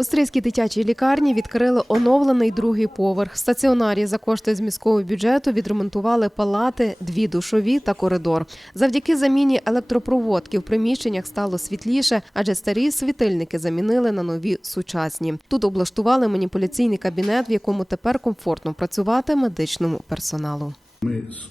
У Стрийській дитячій лікарні відкрили оновлений другий поверх. В стаціонарі за кошти з міського бюджету відремонтували палати, дві душові та коридор. Завдяки заміні електропроводки в приміщеннях стало світліше, адже старі світильники замінили на нові сучасні. Тут облаштували маніпуляційний кабінет, в якому тепер комфортно працювати медичному персоналу. Ми з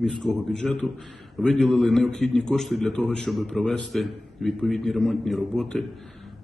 міського бюджету виділили необхідні кошти для того, щоб провести відповідні ремонтні роботи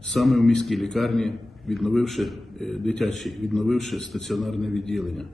саме в міській лікарні, відновивши е, дитячі, відновивши стаціонарне відділення.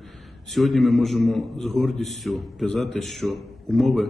Сьогодні ми можемо з гордістю казати, що умови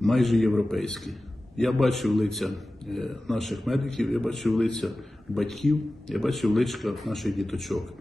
майже європейські. Я бачив лиця е, наших медиків, я бачив лиця батьків, я бачив личка наших діточок.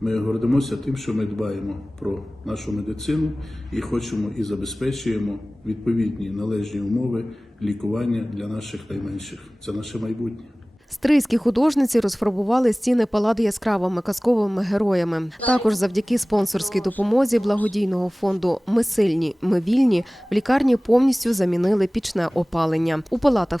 Ми гордимося тим, що ми дбаємо про нашу медицину і хочемо і забезпечуємо відповідні належні умови лікування для наших найменших. Це наше майбутнє. Стрийські художниці розфарбували стіни палат яскравими казковими героями. Також завдяки спонсорській допомозі благодійного фонду Ми сильні, ми вільні в лікарні повністю замінили пічне опалення. У палатах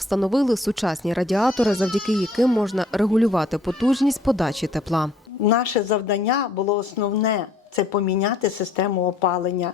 встановили сучасні радіатори, завдяки яким можна регулювати потужність подачі тепла. Наше завдання було основне це поміняти систему опалення.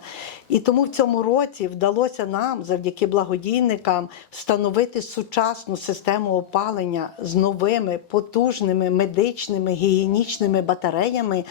І тому в цьому році вдалося нам, завдяки благодійникам, встановити сучасну систему опалення з новими потужними медичними гігієнічними батареями,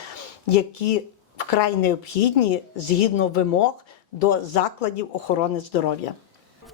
які вкрай необхідні згідно вимог до закладів охорони здоров'я.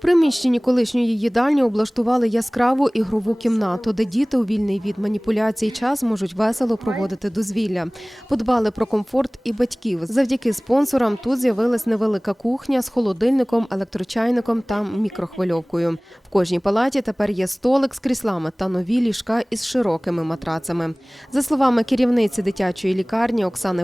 Приміщенні колишньої їдальні облаштували яскраву ігрову кімнату, де діти у вільний від маніпуляцій час можуть весело проводити дозвілля. Подбали про комфорт і батьків. Завдяки спонсорам тут з'явилась невелика кухня з холодильником, електрочайником та мікрохвильовкою. В кожній палаті тепер є столик з кріслами та нові ліжка із широкими матрацами. За словами керівниці дитячої лікарні Оксани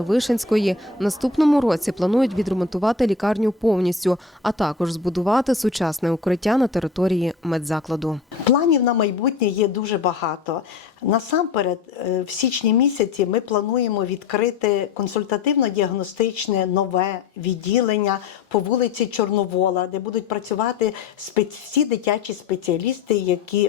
Вишинської, в наступному році планують відремонтувати лікарню повністю, а також збудувати сучасне укриття на території медзакладу. Планів на майбутнє є дуже багато. Насамперед, е, в січні місяці ми плануємо відкрити консультативно-діагностичне нове відділення по вулиці Чорновола, де будуть працювати всі дитячі спеціалісти, які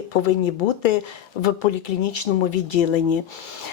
повинні бути в поліклінічному відділенні.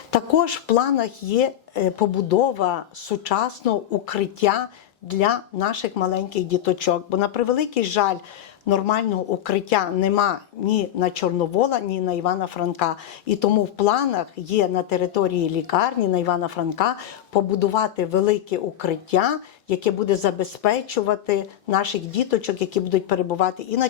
Також в планах є е, побудова сучасного укриття для наших маленьких діточок. Бо на превеликий жаль, нормального укриття нема ні на Чорновола, ні на Івана Франка. І тому в планах є на території лікарні на Івана Франка побудувати велике укриття, яке буде забезпечувати наших діточок, які будуть перебувати і на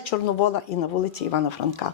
Чорновола, і на вулиці Івана Франка.